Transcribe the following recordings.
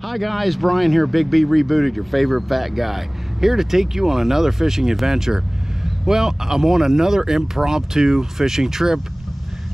Hi guys, Brian here, Big B Rebooted, your favorite fat guy. Here to take you on another fishing adventure. Well, I'm on another impromptu fishing trip.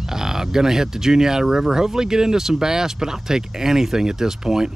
Uh, gonna hit the Juniata River, hopefully get into some bass, but I'll take anything at this point.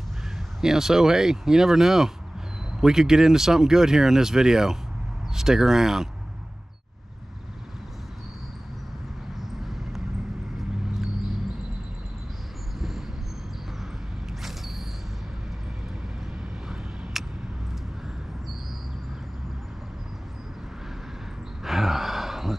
You know, so hey, you never know. We could get into something good here in this video. Stick around.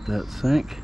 That sink.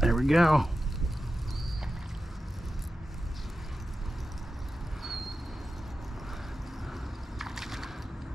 There we go.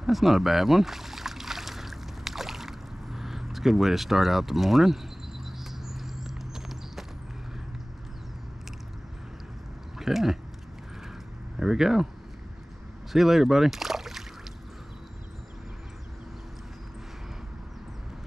That's not a bad one. It's a good way to start out the morning. Okay. There we go. See you later, buddy.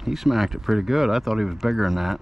He smacked it pretty good. I thought he was bigger than that.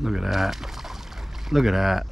Look at that. Look at that.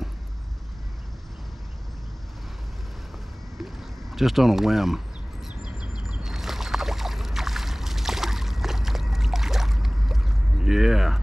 Just on a whim. Yeah.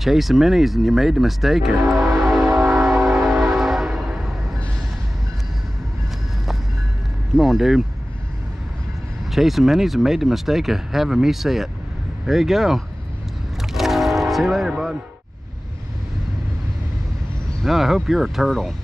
Chasing minis and you made the mistake of Come on, dude. Chasing minis and made the mistake of having me say it. There you go. See you later, bud. Now, I hope you're a turtle.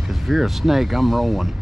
Because if you're a snake, I'm rolling.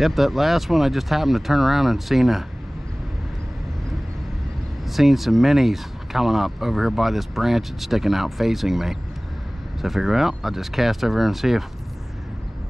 Yep, that last one I just happened to turn around and seen a seen some minis coming up over here by this branch that's sticking out facing me. So I figured, well, I'll just cast over and see if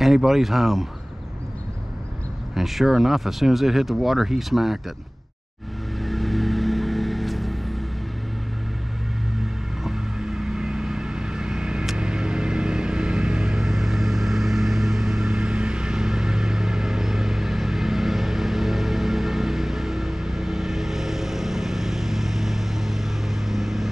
anybody's home. And sure enough, as soon as it hit the water, he smacked it.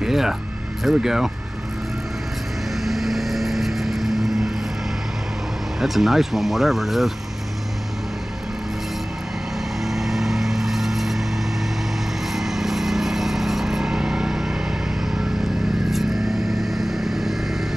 Yeah, there we go. That's a nice one, whatever it is.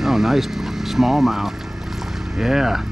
Oh, nice smallmouth. Yeah.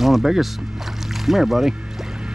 One of the biggest, come here, buddy.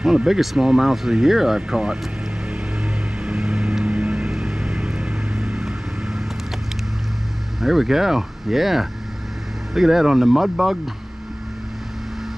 One of the biggest smallmouths of the year I've caught. There we go. Yeah. Look at that on the mud bug.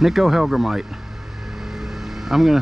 Nikko Hellgrammite. I'm gonna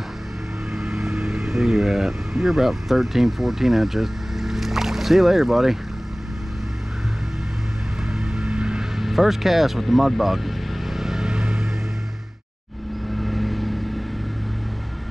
where you at? You're about 13, 14 inches. See you later, buddy. First cast with the mud bug.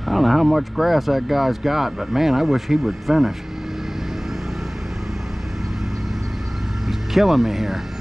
I don't know how much grass that guy's got, but man, I wish he would finish. Killing me here.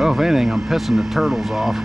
Well, if anything, I'm pissing the turtles off.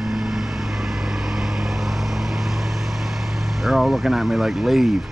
They're all looking at me like leave.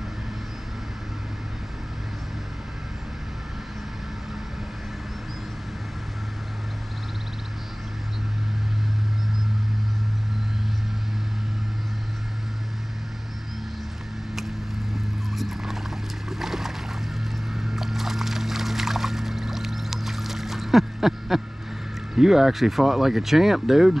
You actually fought like a champ, dude.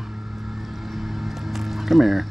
Come here.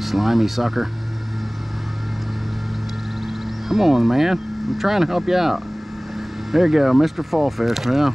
Slimy sucker. Come on, man. I'm trying to help you out. There you go, Mr. Fallfish. Well,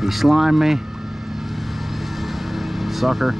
he slimed me. Sucker.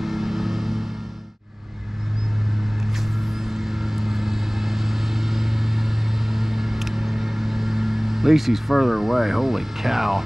At least he's further away. Holy cow.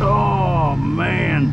Oh man.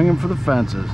Swinging for the fences.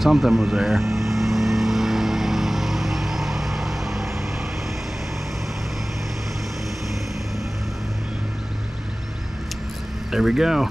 Something was there. There we go.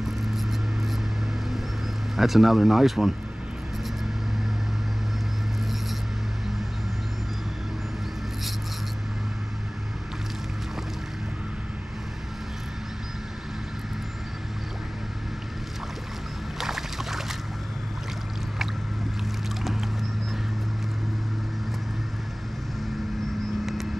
That's another nice one.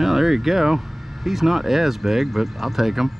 Well, there you go. He's not as big, but I'll take him.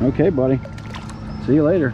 Okay, buddy. See you later.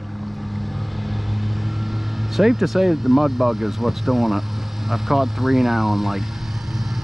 Safe to say that the mud bug is what's doing it. I've caught three now in like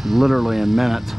literally in minutes.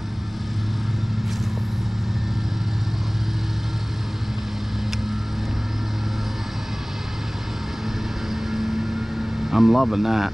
I'm loving that.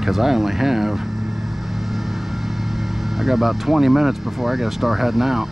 Because I only have I got about 20 minutes before I gotta start heading out.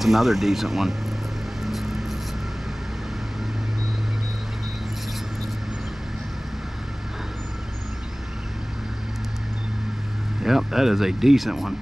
That's another decent one. Yep, that is a decent one.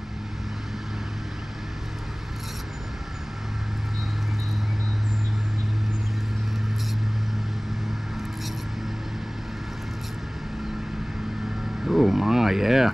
Oh my, yeah.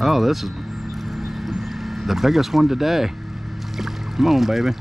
Oh, this is the biggest one today. Come on, baby.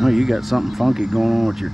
Oh, you got something funky going on with your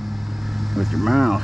with your mouth.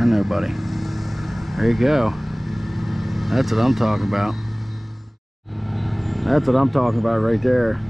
I know, buddy. There you go. That's what I'm talking about. That's what I'm talking about right there.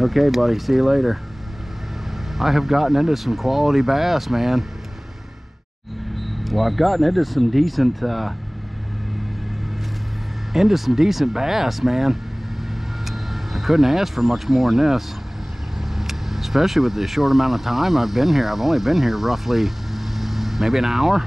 Okay, buddy. See you later. I have gotten into some quality bass, man. Well, I've gotten into some decent, uh, into some decent bass, man. I couldn't ask for much more than this. Especially with the short amount of time I've been here. I've only been here roughly maybe an hour.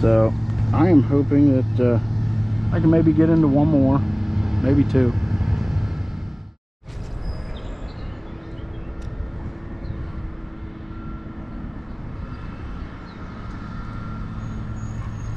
So I am hoping that uh, I can maybe get into one more, maybe two.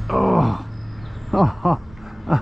Oh, oh.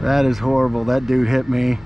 That is horrible. That dude hit me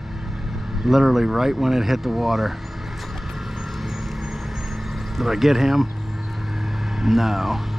literally right when it hit the water. Did I get him? No.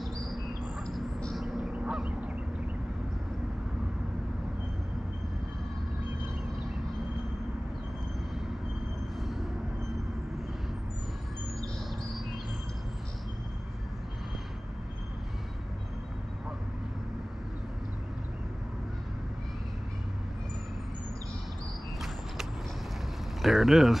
There it is.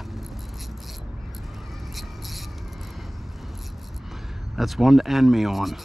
That's one to end me on.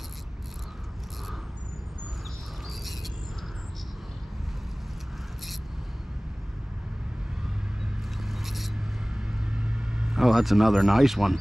Oh, that's another nice one.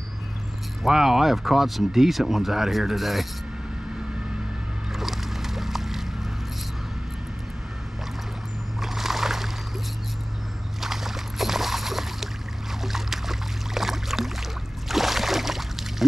Wow, I have caught some decent ones out here today.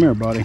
Come here, buddy.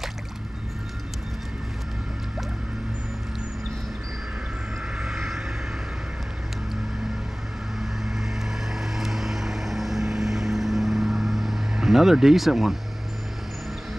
Another decent one.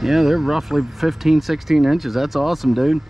Yeah, they're roughly 15, 16 inches. That's awesome, dude.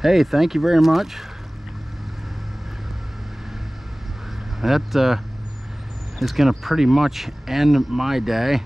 Hey, thank you very much. That uh, is gonna pretty much end my day.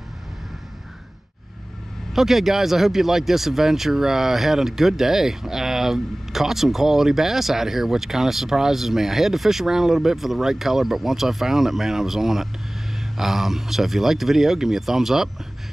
Okay guys, I hope you liked this adventure. Uh, had a good day. Uh, caught some quality bass out here, which kind of surprises me. I had to fish around a little bit for the right color, but once I found it, man, I was on it. Um, so if you like the video, give me a thumbs up.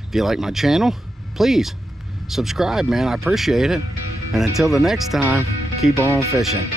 If you like my channel, please subscribe, man. I appreciate it. And until the next time, keep on fishing.